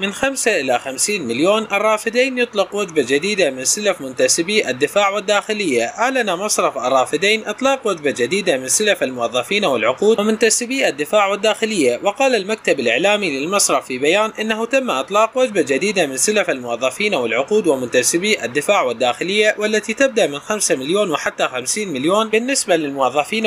من 5 إلى 50 مليون الرافدين يطلق وجبة جديدة من سلف منتسبي الدفاع والداخلية. أعلن مصرف الرافدين إطلاق وجبة جديدة من سلف الموظفين والعقود ومنتسبي الدفاع والداخلية. وقال المكتب الإعلامي للمصرف في بيان إنه تم إطلاق وجبة جديدة من سلف الموظفين والعقود ومنتسبي الدفاع والداخلية والتي تبدأ من 5 مليون وحتى 50 مليون بالنسبة للموظفين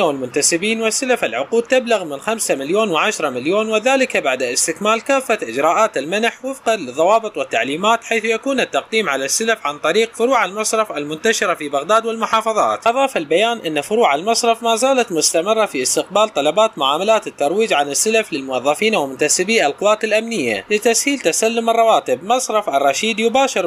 والمنتسبين وسلف العقود تبلغ من 5 مليون و10 مليون وذلك بعد استكمال كافة إجراءات المنح وفقا للضوابط والتعليمات حيث يكون التقديم على السلف عن طريق فروع المصرف المنتشرة في بغداد والمحافظات. أضاف البيان أن فروع المصرف ما زالت مستمرة في استقبال طلبات معاملات الترويج عن السلف للموظفين ومنتسبي القوات الأمنية. لتسهيل تسلم الرواتب مصرف الرشيد يباشر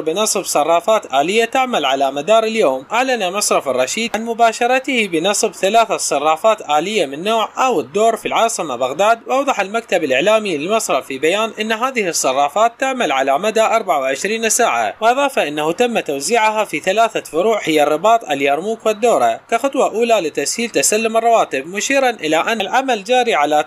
بنصب صرافات آلية تعمل على مدار اليوم. أعلن مصرف الرشيد عن مباشرته بنصب ثلاثة صرافات آلية من نوع outdoor في العاصمة بغداد. وأوضح المكتب الإعلامي للمصرف في بيان أن هذه الصرافات تعمل على مدى 24 ساعة وأضاف أنه تم توزيعها في ثلاثة فروع هي الرباط اليرموك والدورة. كخطوة أولى لتسهيل تسلم الرواتب مشيرا إلى أن العمل جاري على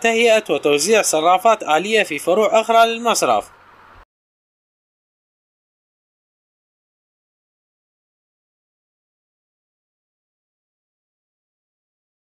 تهيئة وتوزيع صرافات آلية في فروع أخرى للمصرف.